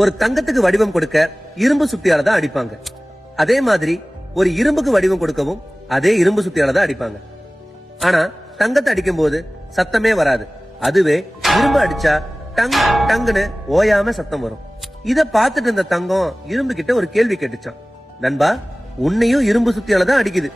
ஒரு தங்கத்துக்கு வடிவம் கொடுக்க இரும்பு சுத்தியால தான் அடிப்பாங்க. அதே மாதிரி ஒரு இரும்புக்கு வடிவம் கொடுக்கவும் அதே இரும்பு சுத்தியால தான் அடிப்பாங்க. ஆனா தங்கத்தை அடிக்கும் போது சத்தமே வராது. அதுவே இரும்பு அடிச்சா டங் டங்குன்னு ஓயாம சத்தம் வரும். இத பார்த்துட்டு இருந்த தங்கம் இரும்பு கிட்ட ஒரு கேள்வி கேட்டுச்சான் நண்பா உன்னையும் இரும்பு சுத்தியால தான் அடிக்குது.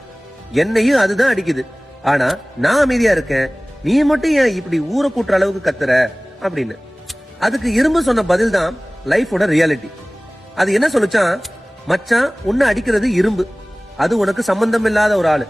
என்னையும் அதுதான் அடிக்குது. ஆனா நான் அமைதியா இருக்கேன். நீ மட்டும் ஏன் இப்படி ஊரை கூட்டுற அளவுக்கு கத்துற? அப்படின்னு. அதுக்கு இரும்பு சொன்ன பதில் தான் லைஃபோட ரியாலிட்டி. அது என்ன சொல்லுச்சான் மச்சான் உன்னை அடிக்கிறது இரும்பு. அது உனக்கு சம்பந்தம் இல்லாத ஒரு ஆளு.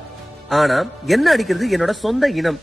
ஆனா என்ன அடிக்கிறது என்னோட சொந்த இனம்.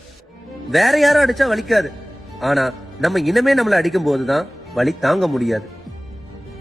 வேற யாரும் அடிச்சா வலிக்காது. ஆனா நம்ம இனமே நம்மள அடிக்கும் போதுதான் வலி தாங்க முடியாது.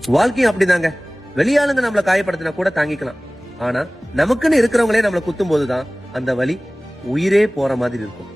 வாழ்க்கையும் அப்படிதாங்க. வெளியாளுங்க நம்மள காயப்படுத்தினா கூட தாங்கிக்கலாம். ஆனா நமக்குன்னு இருக்கிறவங்களே நம்மள குத்தும் போதுதான் அந்த வலி உயிரே போற மாதிரி இருக்கும்.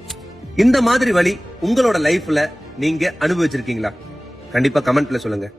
இந்த மாதிரி வழி உங்களோட லைஃப்ல நீங்க அனுபவிச்சிருக்கீங்களா? கண்டிப்பா கமெண்ட்ல சொல்லுங்க.